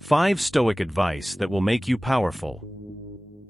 5 Stoic Advice that will make you powerful.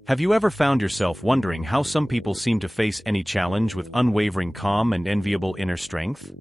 Have you ever found yourself wondering how some people seem to face any challenge with unwavering calm and enviable inner strength?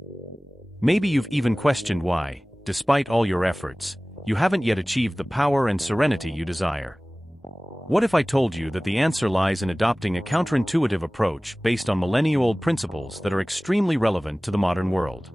Maybe you've even questioned why, despite all your efforts, you haven't yet achieved the power and serenity you desire. What if I told you that the answer lies in adopting a counterintuitive approach based on millennia-old principles that are extremely relevant to the modern world?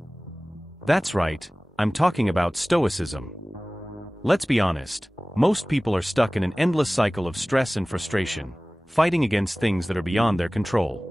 That's right, I'm talking about Stoicism. Let's be honest, most people are stuck in an endless cycle of stress and frustration, fighting against things that are beyond their control.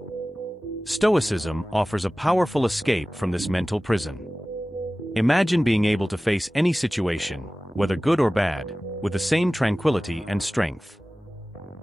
Stoicism offers a powerful escape from this mental prison. Imagine being able to face any situation, whether good or bad, with the same tranquility and strength.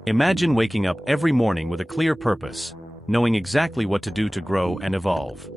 Imagine waking up every morning with a clear purpose, knowing exactly what to do to grow and evolve.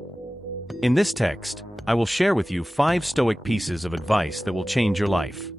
In this text, I will share with you five Stoic pieces of advice that will change your life.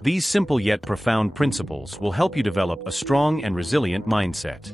These simple yet profound principles will help you develop a strong and resilient mindset.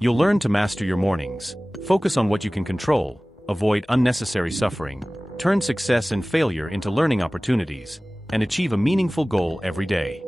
You'll learn to master your mornings, focus on what you can control, avoid unnecessary suffering, turn success and failure into learning opportunities, and achieve a meaningful goal every day.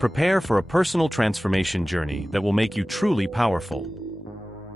Prepare for a personal transformation journey that will make you truly powerful.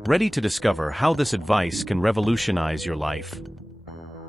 Ready to discover how this advice can revolutionize your life?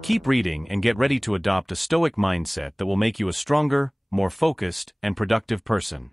Keep reading and get ready to adopt a stoic mindset that will make you a stronger, more focused, and productive person.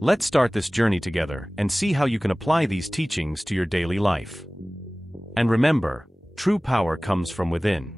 Let's start this journey together and see how you can apply these teachings to your daily life. And remember, true power comes from within.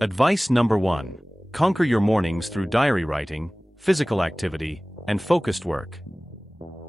Advice number one conquer your mornings through diary writing, physical activity, and focused work.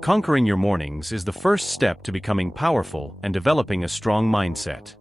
Conquering your mornings is the first step to becoming powerful and developing a strong mindset.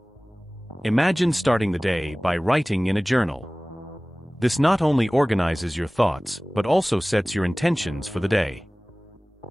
Imagine starting the day by writing in a journal. This not only organizes your thoughts, but also sets your intentions for the day.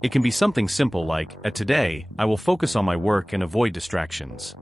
It can be something simple like, at today, I will focus on my work and avoid distractions.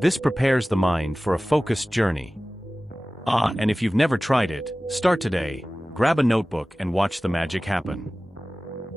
This prepares the mind for a focused journey. Ah, and if you've never tried it, start today, grab a notebook and watch the magic happen.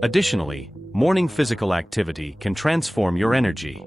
Additionally, morning physical activity can transform your energy.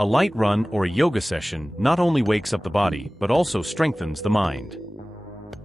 A light run or a yoga session not only wakes up the body but also strengthens the mind.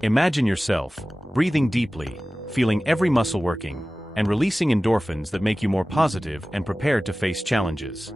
Imagine yourself, breathing deeply, feeling every muscle working, and releasing endorphins that make you more positive and prepared to face challenges.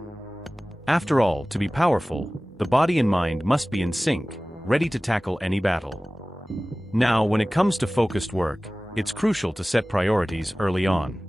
After all, to be powerful, the body and mind must be in sync, ready to tackle any battle. Now, when it comes to focused work, it's crucial to set priorities early on.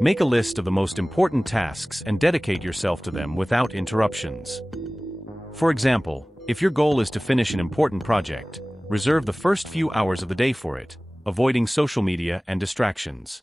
Make a list of the most important tasks and dedicate yourself to them without interruptions. For example, if your goal is to finish an important project, reserve the first few hours of the day for it, avoiding social media and distractions.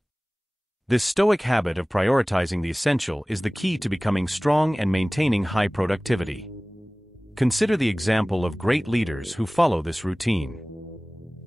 This stoic habit of prioritizing the essential is the key to becoming strong and maintaining high productivity. Consider the example of great leaders who follow this routine.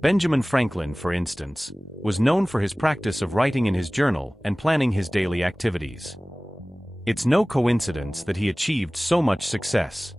Benjamin Franklin, for instance, was known for his practice of writing in his journal and planning his daily activities. It's no coincidence that he achieved so much success.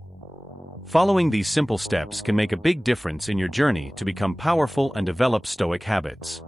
Following these simple steps can make a big difference in your journey to become powerful and develop stoic habits.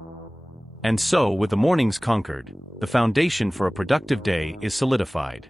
And so, with the mornings conquered, the foundation for a productive day is solidified.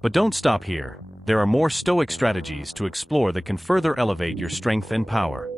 But don't stop here, there are more stoic strategies to explore that can further elevate your strength and power.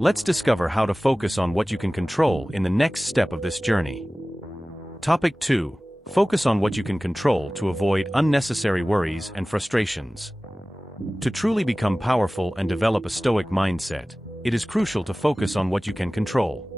Let's discover how to focus on what you can control in the next step of this journey. Topic 2 Focus on what you can control to avoid unnecessary worries and frustrations. To truly become powerful and develop a stoic mindset, it is crucial to focus on what you can control.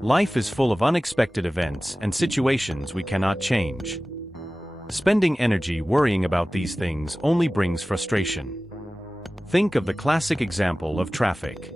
Life is full of unexpected events and situations we cannot change. Spending energy worrying about these things only brings frustration. Think of the classic example of traffic.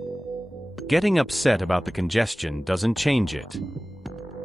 Getting upset about the congestion doesn't change it.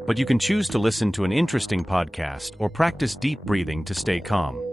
But you can choose to listen to an interesting podcast or practice deep breathing to stay calm.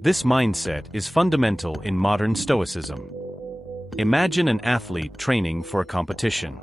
This mindset is fundamental in modern Stoicism. Imagine an athlete training for a competition.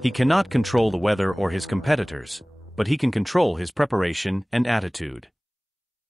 He cannot control the weather or his competitors, but he can control his preparation and attitude.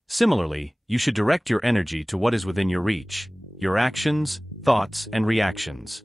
Similarly, you should direct your energy to what is within your reach, your actions, thoughts, and reactions.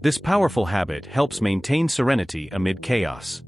This powerful habit helps maintain serenity amid chaos.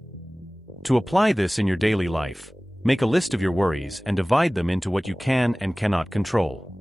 To apply this in your daily life, Make a list of your worries and divide them into what you can and cannot control.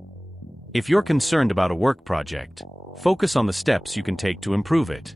If you're concerned about a work project, focus on the steps you can take to improve it.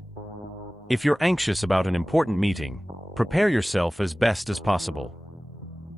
If you're anxious about an important meeting, prepare yourself as best as possible.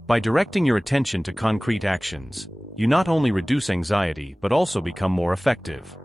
By directing your attention to concrete actions, you not only reduce anxiety but also become more effective.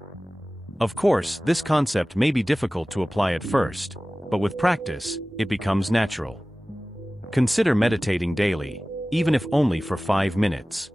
Of course, this concept may be difficult to apply at first, but with practice, it becomes natural. Consider meditating daily, even if only for five minutes.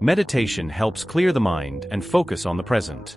Meditation helps clear the mind and focus on the present.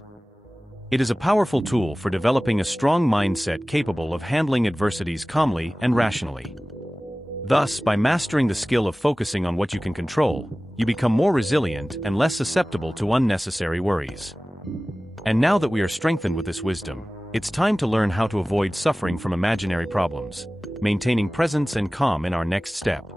It is a powerful tool for developing a strong mindset capable of handling adversities calmly and rationally. Thus, by mastering the skill of focusing on what you can control, you become more resilient and less susceptible to unnecessary worries. And now that we are strengthened with this wisdom, it's time to learn how to avoid suffering from imaginary problems, maintaining presence and calm in our next step.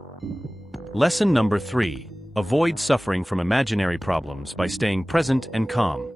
Lesson number 3. Avoid suffering from imaginary problems by staying present and calm.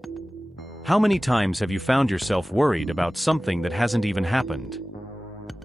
How many times have you found yourself worried about something that hasn't even happened?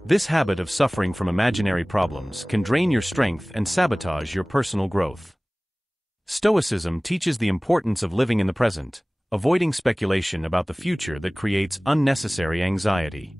This habit of suffering from imaginary problems can drain your strength and sabotage your personal growth. Stoicism teaches the importance of living in the present, avoiding speculation about the future that creates unnecessary anxiety.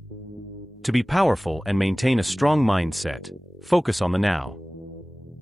To be powerful and maintain a strong mindset, focus on the now.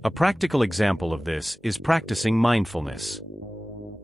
A practical example of this is practicing mindfulness.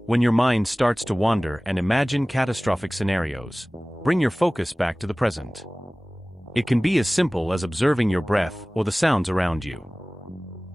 When your mind starts to wander and imagine catastrophic scenarios, bring your focus back to the present. It can be as simple as observing your breath or the sounds around you.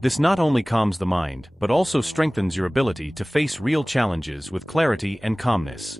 This not only calms the mind, but also strengthens your ability to face real challenges with clarity and calmness.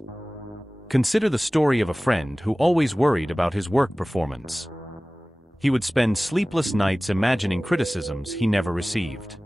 Consider the story of a friend who always worried about his work performance. He would spend sleepless nights imagining criticisms he never received.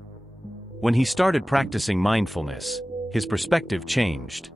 When he started practicing mindfulness, his perspective changed.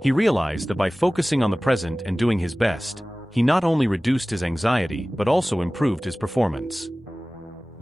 He realized that by focusing on the present and doing his best, he not only reduced his anxiety but also improved his performance.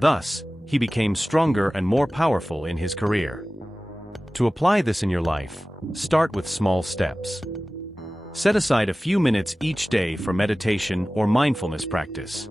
Thus, he became stronger and more powerful in his career. To apply this in your life, start with small steps. Set aside a few minutes each day for meditation or mindfulness practice.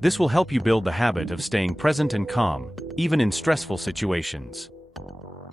This will help you build the habit of staying present and calm, even in stressful situations.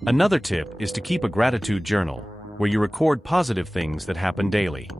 Another tip is to keep a gratitude journal, where you record positive things that happen daily.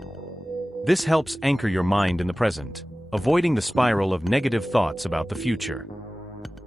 This helps anchor your mind in the present, avoiding the spiral of negative thoughts about the future.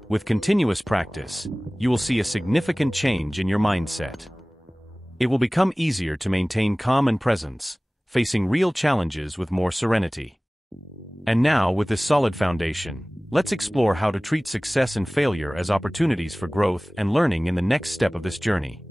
With continuous practice, you will see a significant change in your mindset. It will become easier to maintain calm and presence, facing real challenges with more serenity. And now, with this solid foundation, let's explore how to treat success and failure as opportunities for growth and learning in the next step of this journey.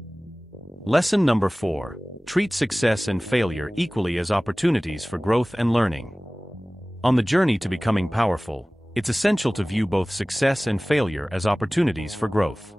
Lesson number 4. Treat success and failure equally as opportunities for growth and learning. On the journey to becoming powerful, it's essential to view both success and failure as opportunities for growth.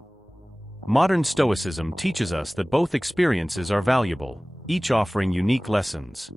Modern Stoicism teaches us that both experiences are valuable, each offering unique lessons.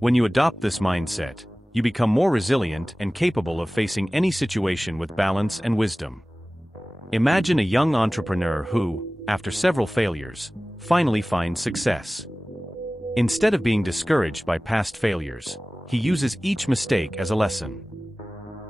When you adopt this mindset, you become more resilient and capable of facing any situation with balance and wisdom. Imagine a young entrepreneur who, after several failures, finally finds success. Instead of being discouraged by past failures, he uses each mistake as a lesson.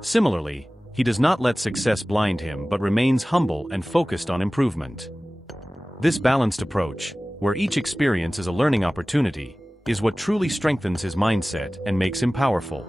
Similarly, he does not let success blind him but remains humble and focused on improvement. This balanced approach, where each experience is a learning opportunity, is what truly strengthens his mindset and makes him powerful.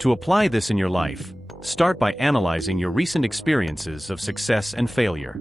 To apply this in your life, start by analyzing your recent experiences of success and failure.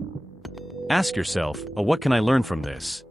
Ask yourself, oh, what can I learn from this?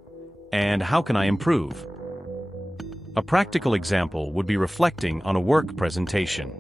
And how can I improve? A practical example would be reflecting on a work presentation.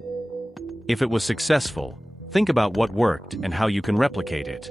If it was successful, think about what worked and how you can replicate it.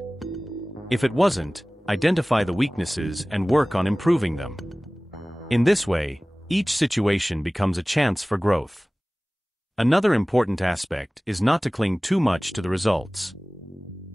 If it wasn't, identify the weaknesses and work on improving them. In this way, each situation becomes a chance for growth. Another important aspect is not to cling too much to the results.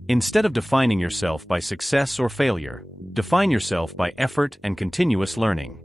Instead of defining yourself by success or failure, define yourself by effort and continuous learning.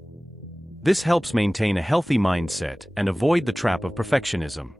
This helps maintain a healthy mindset and avoid the trap of perfectionism.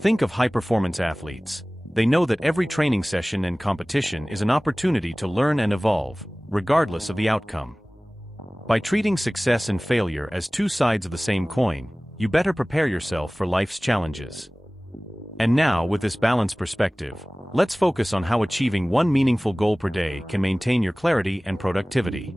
Think of high-performance athletes. They know that every training session and competition is an opportunity to learn and evolve, regardless of the outcome. By treating success and failure as two sides of the same coin, you better prepare yourself for life's challenges. And now, with this balanced perspective, let's focus on how achieving one meaningful goal per day can maintain your clarity and productivity.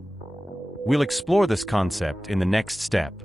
We'll explore this concept in the next step.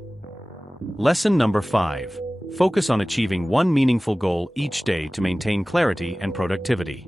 Lesson number 5 focus on achieving one meaningful goal each day to maintain clarity and productivity.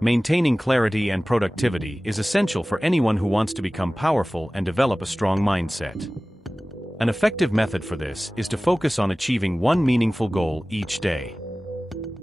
Maintaining clarity and productivity is essential for anyone who wants to become powerful and develop a strong mindset. An effective method for this is to focus on achieving one meaningful goal each day.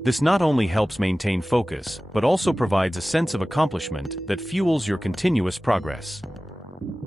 This not only helps maintain focus, but also provides a sense of accomplishment that fuels your continuous progress.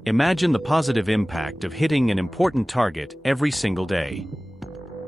Imagine the positive impact of hitting an important target every single day.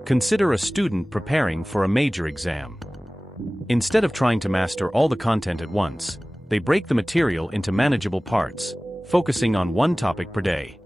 Consider a student preparing for a major exam. Instead of trying to master all the content at once, they break the material into manageable parts, focusing on one topic per day.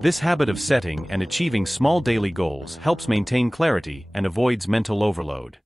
This habit of setting and achieving small daily goals helps maintain clarity and avoids mental overload.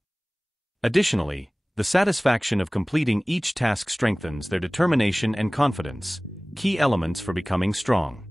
Additionally, the satisfaction of completing each task strengthens their determination and confidence, key elements for becoming strong.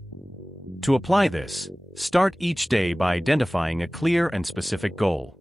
To apply this, start each day by identifying a clear and specific goal.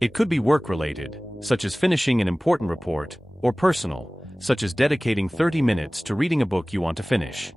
It could be work-related, such as finishing an important report, or personal, such as dedicating 30 minutes to reading a book you want to finish.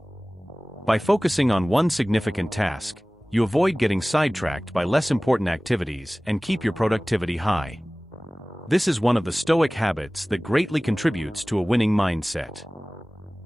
By focusing on one significant task, you avoid getting sidetracked by less important activities and keep your productivity high. This is one of the Stoic habits that greatly contributes to a winning mindset.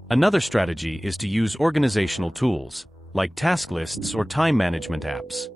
Another strategy is to use organizational tools, like task lists or time management apps.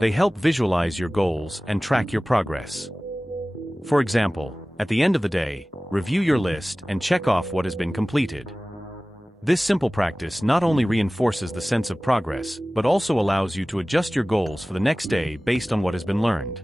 They help visualize your goals and track your progress. For example, at the end of the day, review your list and check off what has been completed. This simple practice not only reinforces the sense of progress, but also allows you to adjust your goals for the next day based on what has been learned.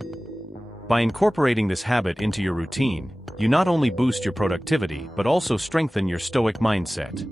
By incorporating this habit into your routine, you not only boost your productivity but also strengthen your stoic mindset.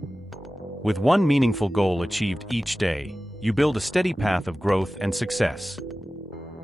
With one meaningful goal achieved each day, you build a steady path of growth and success.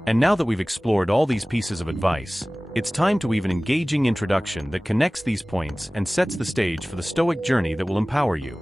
And now that we've explored all these pieces of advice, it's time to weave an engaging introduction that connects these points and sets the stage for the stoic journey that will empower you.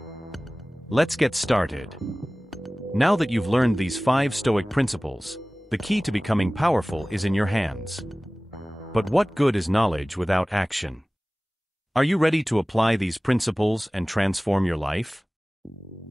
Let's get started. Now that you've learned these five Stoic principles, the key to becoming powerful is in your hands. But what good is knowledge without action? Are you ready to apply these principles and transform your life?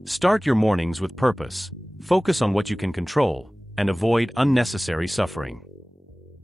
Start your mornings with purpose, focus on what you can control, and avoid unnecessary suffering.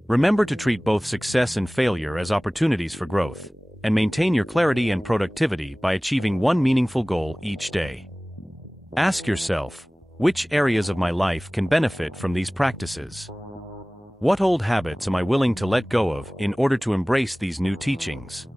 Remember to treat both success and failure as opportunities for growth, and maintain your clarity and productivity by achieving one meaningful goal each day. Ask yourself, which areas of my life can benefit from these practices? What old habits am I willing to let go of in order to embrace these new teachings?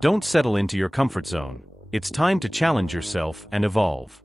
Don't settle into your comfort zone, it's time to challenge yourself and evolve.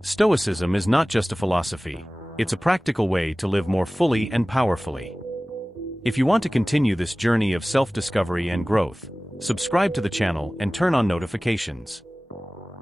Stoicism is not just a philosophy, it's a practical way to live more fully and powerfully. If you want to continue this journey of self-discovery and growth, subscribe to the channel and turn on notifications.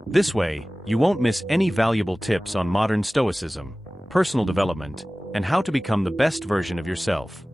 This way, you won't miss any valuable tips on modern stoicism, personal development, and how to become the best version of yourself.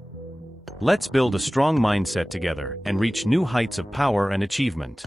Let's build a strong mindset together and reach new heights of power and achievement.